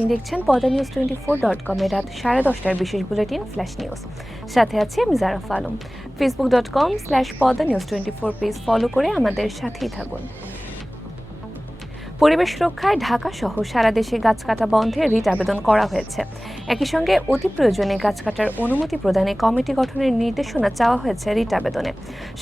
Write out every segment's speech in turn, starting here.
আপনি দেখছেন পদা নিউজ টোয়েন্টি ফোর ডট কমের রাত সাড়ে দশটার বিশেষ বুলেটিন ফ্ল্যাশ নিউজ। সাথে আছে আমি Jaraf Alam. Facebook dot com slash Padma news twenty four page follow করে আমাদের সাথেই থাকুন। পরিবেশ রক্ষায় ঢাকা সহ সারা দেশে গাছ কাটা বন্ধে রিট আবেদন করা হয়েছে। একই সঙ্গে অতি প্রয়োজনে গাছ কাটার অনুমতি প্রদানে কমিটি গঠনের নির্দেশনা চাওয়া হয়েছে রিট আবেদনে।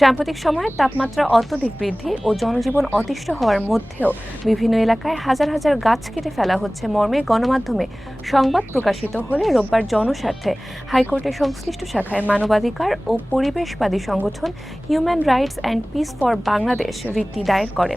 সাম্প্রতিক সময়ে তাপমাত্রা অত্যধিক বৃদ্ধি ও জনজীবন অতিষ্ঠ হওয়ার মধ্যেও বিভিন্ন এলাকায় হাজার হাজার গাছ কেটে ফেলা হচ্ছে মর্মে গণমাধ্যমে। সংবাদ প্রকাশিত হলে রোববার জনস্বার্থে হাইকোর্টের সংশ্লিষ্ট শাখায় মানবাধিকার ও পরিবেশবাদী সংগঠন human rights and peace for Bangladesh রিটটি দায়ের করে।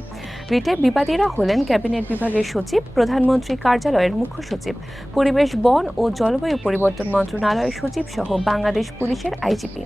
রিটে বিবাদীরা হলেন ক্যাবিনেট বিভাগের সচিব, প্রধানমন্ত্রী কার্যালয়ের মুখ্য সচিব, পরিবেশ, বন ও জলবায়ু পরিবর্তন মন্ত্রণালয়ের সচিব সহ বাংলাদেশ পুলিশের আইজিপি।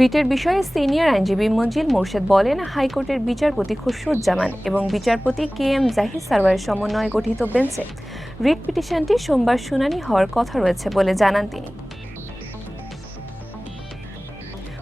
রিটের বিষয়ে সিনিয়র আইনজীবী মঞ্জিল মোর্শেদ বলেন, হাইকোর্টের বিচারপতি খুসরুজ্জামান এবং বিচারপতি কে এম জাহির সারওয়ারের সমন্বয়ে গঠিত বেঞ্চে রিট পিটিশনটি সোমবার শুনানি হওয়ার কথা রয়েছে বলে জানান তিনি।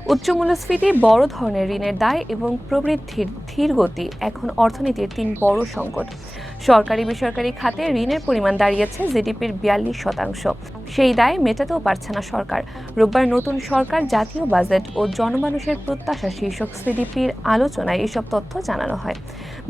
উচ্চ মূল্যস্ফীতি বড় ধরনের ঋণের দায় এবং প্রবৃদ্ধির ধীর গতি। এখন অর্থনীতির তিন বড় সংকট। সরকারি বেসরকারি খাতে ঋণের পরিমাণ দাঁড়িয়েছে জিডিপির বিয়াল্লিশ শতাংশ। সেই দায় মেটাতেও পারছে না সরকার। রোববার নতুন সরকার, জাতীয় বাজেট ও জনমানুষের প্রত্যাশা শীর্ষক সিডিপির আলোচনায় এসব তথ্য জানানো হয়।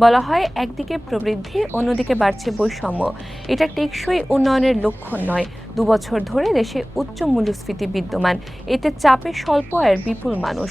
বলা হয়, একদিকে প্রবৃদ্ধি, অন্যদিকে বাড়ছে বৈষম্য। এটা টেকসই উন্নয়নের লক্ষণ নয়। দুবছর ধরে দেশে উচ্চ মূল্যস্ফীতি বিদ্যমান। এতে চাপে স্বল্প আয়ের বিপুল মানুষ।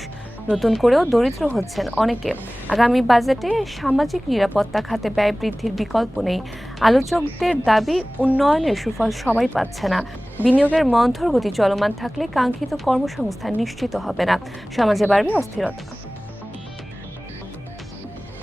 নতুন করেও দরিদ্র হচ্ছেন অনেকে। আগামী বাজেটে সামাজিক নিরাপত্তা খাতে ব্যয় বৃদ্ধির বিকল্প নেই। আলোচকদের দাবি, উন্নয়নের সুফল সবাই পাচ্ছে না। বিনিয়োগের মন্থর গতি চলমান থাকলে কাঙ্ক্ষিত কর্মসংস্থান নিশ্চিত হবে না। সমাজে বাড়বে অস্থিরতা।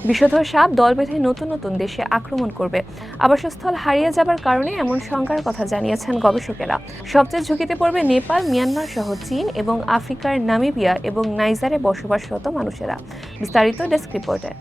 বিষধর সাপ দল বেঁধে নতুন নতুন দেশে আক্রমণ করবে। আবাসস্থল হারিয়ে যাবার কারণে এমন শঙ্কার কথা জানিয়েছেন গবেষকেরা। সবচেয়ে ঝুঁকিতে পড়বে নেপাল, মিয়ানমার সহ চীন এবং আফ্রিকার নামিবিয়া এবং নাইজারে বসবাসরত মানুষেরা। বিস্তারিত ডেস্ক রিপোর্টে।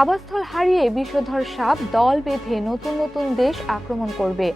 আবাসস্থল হারিয়ে বিষধর সাপ দল বেঁধে নতুন নতুন দেশ আক্রমণ করবে,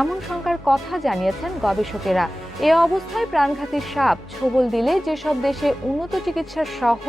এমন শঙ্কার কথা জানিয়েছেন গবেষকেরা। এ অবস্থায় প্রাণঘাতী সাপ ছবল দিলে যেসব দেশে উন্নত চিকিৎসা সহ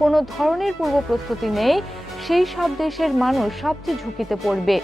কোনো ধরনের পূর্ব প্রস্তুতি নেই, সেই সব দেশের মানুষ সবচেয়ে ঝুঁকিতে পড়বে।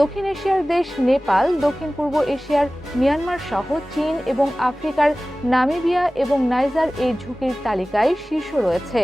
দক্ষিণ এশিয়ার দেশ নেপাল, দক্ষিণ পূর্ব এশিয়ার মিয়ানমার সহ চীন এবং আফ্রিকার নামিবিয়া এবং নাইজার এই ঝুঁকির তালিকায় শীর্ষ রয়েছে।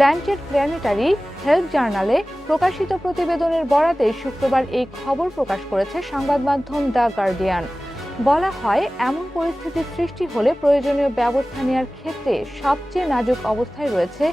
ল্যান্ডচেট প্ল্যানেটারি হেলথ জার্নালে প্রকাশিত প্রতিবেদনের বরাতে শুক্রবার এই খবর প্রকাশ করেছে সংবাদ মাধ্যম দ্য গার্ডিয়ান। বলা হয়, এমন পরিস্থিতি সৃষ্টি হলে প্রয়োজনীয় ব্যবস্থা নেওয়ার ক্ষেত্রে সবচেয়ে নাজুক অবস্থায় রয়েছে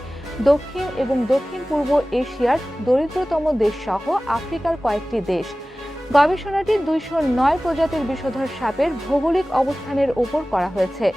দক্ষিণ এবং দক্ষিণ পূর্ব এশিয়ার দরিদ্রতম দেশ সহ আফ্রিকার কয়েকটি দেশ। গবেষণাটি দুইশো নয় প্রজাতির বিষধর সাপের ভৌগোলিক অবস্থানের উপর করা হয়েছে।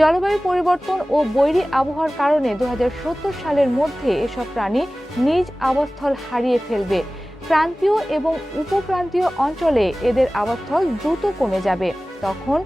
জলবায়ু পরিবর্তন ও বৈরী আবহাওয়ার কারণে দু হাজার সত্তর সালের মধ্যে এসব প্রাণী নিজ আবাসস্থল হারিয়ে ফেলবে। প্রান্তীয় এবং উপক্রান্তীয় অঞ্চলে এদের আবাসস্থল দ্রুত কমে যাবে। তখন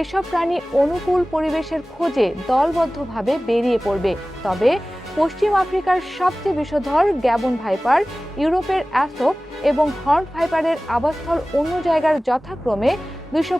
এসব প্রাণী অনুকূল পরিবেশের খোঁজে দলবদ্ধভাবে বেরিয়ে পড়বে। তবে পশ্চিম আফ্রিকার সবচেয়ে বিষধর গ্যাবন ভাইপার, ইউরোপের অ্যাসোপ এবং হর্ন ভাইপারের আবাসস্থল অন্য জায়গার যথাক্রমে দুইশো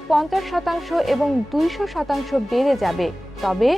শতাংশ এবং দুইশো শতাংশ বেড়ে যাবে। তবে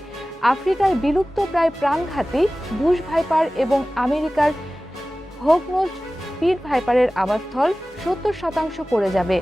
আফ্রিকার বিলুপ্ত প্রায় প্রাণঘাতী বুশ ভাইপার এবং আমেরিকার হোকনোজ স্পিড ভাইপারের আবাসস্থল সত্তর শতাংশ পড়ে যাবে।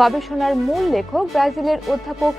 গবেষণার মূল লেখক ব্রাজিলের অধ্যাপক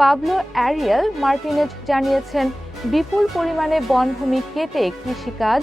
পাবলো অ্যারিয়েল মার্টিনেজ জানিয়েছেন, বিপুল পরিমাণে বনভূমি কেটে কৃষিকাজ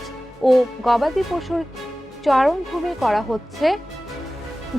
ও গবাদি পশুর চারণভূমি করা হচ্ছে।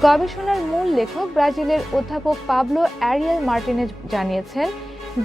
গবেষণার মূল লেখক ব্রাজিলের অধ্যাপক পাবলো অ্যারিয়াল মার্টিনেজ জানিয়েছেন,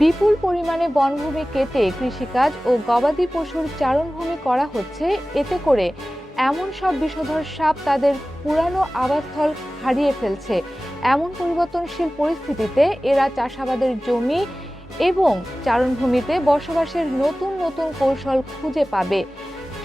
বিপুল পরিমাণে বনভূমি কেটে কৃষিকাজ ও গবাদি পশুর চারণভূমি করা হচ্ছে। এতে করে এমন সব বিষধর সাপ তাদের পুরানো আবাসস্থল হারিয়ে ফেলছে। এমন পরিবর্তনশীল পরিস্থিতিতে এরা চাষাবাদের জমি এবং চারণভূমিতে বসবাসের নতুন নতুন কৌশল খুঁজে পাবে।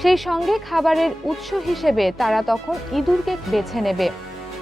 সেই সঙ্গে খাবারের উৎস হিসেবে তারা তখন ইঁদুরকে বেছে নেবে।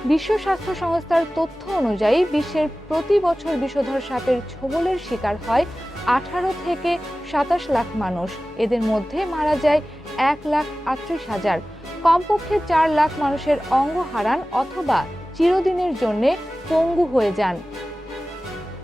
বিশ্ব স্বাস্থ্য সংস্থার তথ্য অনুযায়ী বিশ্বের প্রতি বছর বিষধর সাপের ছোবলের শিকার হয় আঠারো থেকে সাতাশ লাখ মানুষ। এদের মধ্যে মারা যায় এক লাখ আটত্রিশ হাজার। কমপক্ষে চার লাখ মানুষের অঙ্গ হারান অথবা চিরদিনের জন্য পঙ্গু হয়ে যান।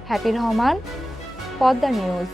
Happy Rahman, Padma news.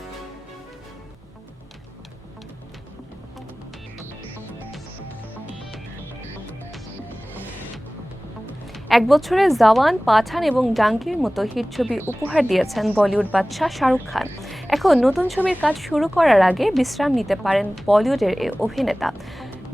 এক বছরে জওয়ান, পাঠান এবং ডাঙ্কির মতো হিট ছবি উপহার দিয়েছেন বলিউড বাদশাহ শাহরুখ খান। এখন নতুন ছবির কাজ শুরু করার আগে বিশ্রাম নিতে পারেন বলিউডের এই অভিনেতা।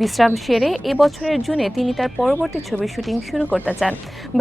বিশ্রাম সেরে এবছরের জুনে তিনি তার পরবর্তী ছবির শুটিং শুরু করতে চান।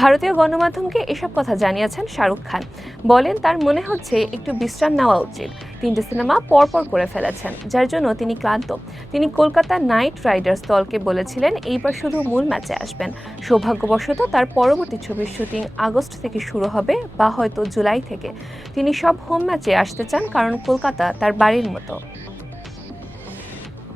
ভারতীয় গণমাধ্যমকে এসব কথা জানিয়েছেন শাহরুখ খান। বলেন, তার মনে হচ্ছে একটু বিশ্রাম নেওয়া উচিত। তিনটে সিনেমা পরপর করে ফেলেছেন, যার জন্য তিনি ক্লান্ত। তিনি কলকাতা নাইট রাইডার্স দলকে বলেছিলেন, এইবার শুধু মূল ম্যাচে আসবেন। সৌভাগ্যবশত তার পরবর্তী ছবির শুটিং আগস্ট থেকে শুরু হবে বা হয়তো জুলাই থেকে। তিনি সব হোম ম্যাচে আসতে চান কারণ কলকাতা তার বাড়ির মতো।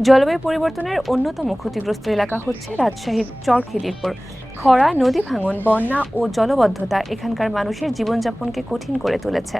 জলবায়ু পরিবর্তনের অন্যতম ক্ষতিগ্রস্ত এলাকা হচ্ছে রাজশাহীর চরখিদিরপুর খরা, নদী ভাঙন, বন্যা ও জলবদ্ধতা এখানকার মানুষের জীবনযাপনকে কঠিন করে তুলেছে।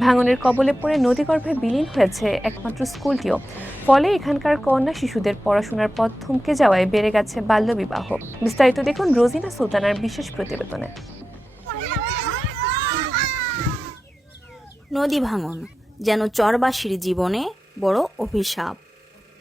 ভাঙনের কবলে পড়ে নদীগর্ভে বিলীন হয়েছে একমাত্র স্কুলটিও। ফলে এখানকার কন্যা শিশুদের পড়াশোনার পথ থমকে যাওয়ায় বেড়ে গেছে বাল্যবিবাহ। বিস্তারিত দেখুন রোজিনা সুলতানার বিশেষ প্রতিবেদনে। নদী ভাঙন যেন চরবাসীর জীবনে বড় অভিশাপ।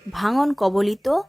ভাঙন কবলিত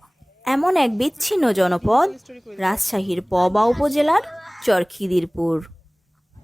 এমন এক বিচ্ছিন্ন জনপদ, রাজশাহীর পবা উপজেলার চরখিদিরপুর।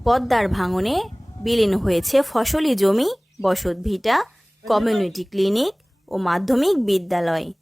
পদ্মার ভাঙনে বিলীন হয়েছে ফসলি জমি, বসত ভিটা, কমিউনিটি ক্লিনিক ও মাধ্যমিক বিদ্যালয়।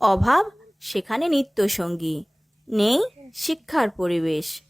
অভাব, সেখানে নিত্যসঙ্গী। নেই শিক্ষার পরিবেশ।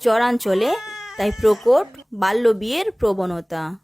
চরাঞ্চলে তাই প্রকট বাল্যবিয়ের প্রবণতা।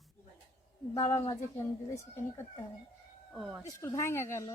বাবা মা যেখানে দিবে সেখানে করতে হবে। ও আচ্ছা। স্কুল ভাঙা গেল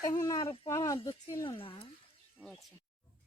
এখন আর পড়ার তো ছিল না আচ্ছা।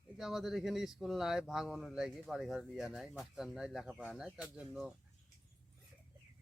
এই যে আমাদের এখানে স্কুল নাই ভাঙনের লাগে বাড়ি ঘর ইয়া নাই মাস্টার নাই লেখাপড়া নাই তার জন্য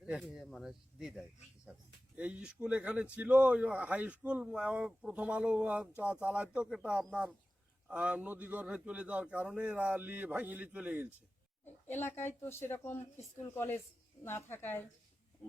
এ মানুষ দিয়ে দেয় এই স্কুল এখানে ছিল ওই হাই স্কুল প্রথম আলো চালাইতো এটা আপনার নদী গর্ভে চলে যাওয়ার কারণে এরা লিয়ে ভাঙিলি চলে গেছে এলাকায় তো সেরকম স্কুল কলেজ না থাকায়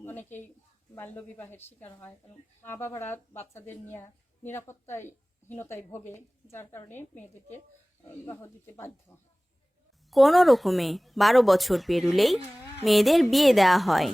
অনেকেই বাল্য বিবাহের শিকার হয় কারণ মা বাবারা বাচ্চাদের নিয়ে নিরাপত্তায় হীনতায় ভোগে যার কারণে মেয়েদেরকে বিবাহ দিতে বাধ্য হয়। কোনো রকমে বারো বছর পেরুলেই মেয়েদের বিয়ে দেওয়া হয়।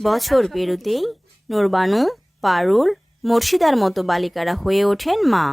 বছর পেরুতেই নোরবানু পারুল মুর্শিদার মতো বালিকারা হয়ে ওঠেন মা।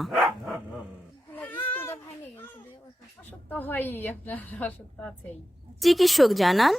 চিকিৎসক জানান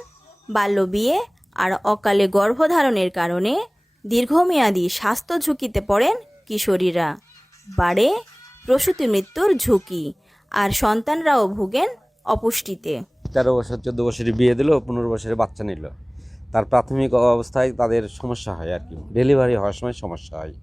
বাল্য বিয়ে আর অকালে গর্ভধারণের কারণে দীর্ঘমেয়াদী স্বাস্থ্য ঝুঁকিতে পড়েন কিশোরীরা। বাড়ে প্রসূতি মৃত্যুর ঝুঁকি আর সন্তানরাও ভোগেন অপুষ্টিতে। তেরো বছর চোদ্দ বছরে বিয়ে দিল পনেরো বছরে বাচ্চা নিল। তার প্রাথমিক অবস্থায় তাদের সমস্যা হয় আর কি। ডেলিভারি হওয়ার সময় সমস্যা হয়।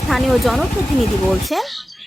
স্থানীয় জনপ্রতিনিধি বলছেন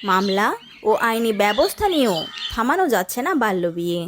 মামলা ও আইনি ব্যবস্থা নিয়েও থামানো যাচ্ছে না বাল্যবিয়ে।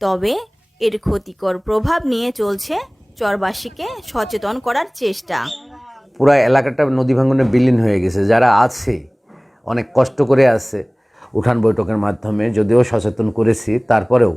তবে এর ক্ষতিকর প্রভাব নিয়ে চলছে চরবাসীকে সচেতন করার চেষ্টা। পুরো এলাকাটা নদী ভাঙনে বিলীন হয়ে গেছে। যারা আছে, অনেক কষ্ট করে আছে উঠান বৈঠকের মাধ্যমে, যদিও সচেতন করেছি, তারপরেও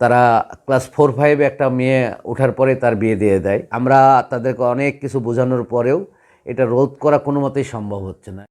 তারা ক্লাস ফোর ফাইভে একটা মেয়ে ওঠার পরে তার বিয়ে দিয়ে দেয়। আমরা তাদেরকে অনেক কিছু বোঝানোর পরেও এটা রোধ করা কোনো মতেই সম্ভব হচ্ছে না।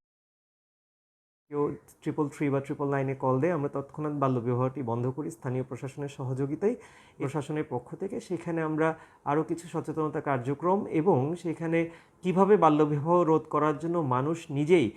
কেউ ট্রিপল থ্রি বা ট্রিপল নাইনে কল দেয়, আমরা তৎক্ষণাৎ বাল্যবিবাহটি বন্ধ করি স্থানীয় প্রশাসনের সহযোগিতায়। প্রশাসনের পক্ষ থেকে সেখানে আমরা আরও কিছু সচেতনতা কার্যক্রম এবং সেখানে কীভাবে বাল্যবিবাহ রোধ করার জন্য মানুষ নিজেই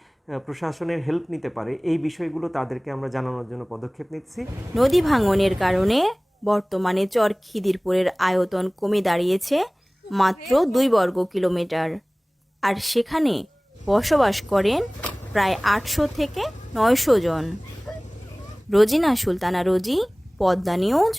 প্রশাসনের হেল্প নিতে পারে, এই বিষয়গুলো তাদেরকে আমরা জানানোর জন্য পদক্ষেপ নিচ্ছি। নদী ভাঙনের কারণে বর্তমানে চর খিদিরপুরের আয়তন কমে দাঁড়িয়েছে মাত্র দুই বর্গ কিলোমিটার। আর সেখানে বসবাস করেন প্রায় আটশো থেকে নয়শো জন। Rozina Sultana Rozi, Padma news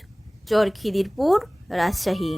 Char Khidirpur Rajshahi.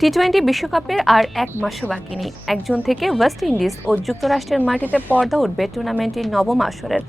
T twenty বিশ্বকাপের আর এক মাসও বাকি নেই। একজন থেকে ওয়েস্ট ইন্ডিজ ও যুক্তরাষ্ট্রের মাটিতে পর্দা উঠবে টুর্নামেন্টের নবম আসরের।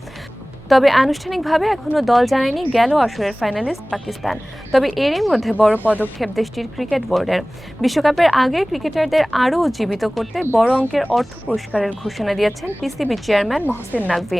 তবে আনুষ্ঠানিকভাবে এখনও দল জানায়নি গেল আসরের ফাইনালিস্ট পাকিস্তান। তবে এরই মধ্যে বড় পদক্ষেপ দেশটির ক্রিকেট বোর্ডের। বিশ্বকাপের আগে ক্রিকেটারদের আরও উজ্জীবিত করতে বড় অঙ্কের অর্থ পুরস্কারের ঘোষণা দিয়েছেন পিসিবি চেয়ারম্যান মহসিন নাকভি।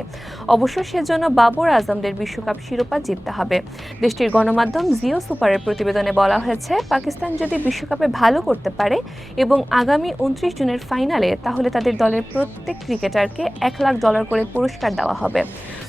অবশ্য সেজন্য বাবর আজমদের বিশ্বকাপ শিরোপা জিততে হবে। দেশটির গণমাধ্যম জিও সুপারের প্রতিবেদনে বলা হয়েছে, পাকিস্তান যদি বিশ্বকাপে ভালো করতে পারে এবং আগামী উনত্রিশ জুনের ফাইনালে, তাহলে তাদের দলের প্রত্যেক ক্রিকেটারকে এক লাখ ডলার করে পুরস্কার দেওয়া হবে।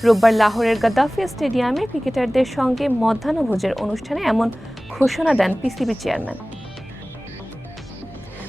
রোববার লাহোরের গাদ্দাফি স্টেডিয়ামে ক্রিকেটারদের সঙ্গে মধ্যাহ্নভোজের অনুষ্ঠানে এমন ঘোষণা দেন পিসিবি চেয়ারম্যান।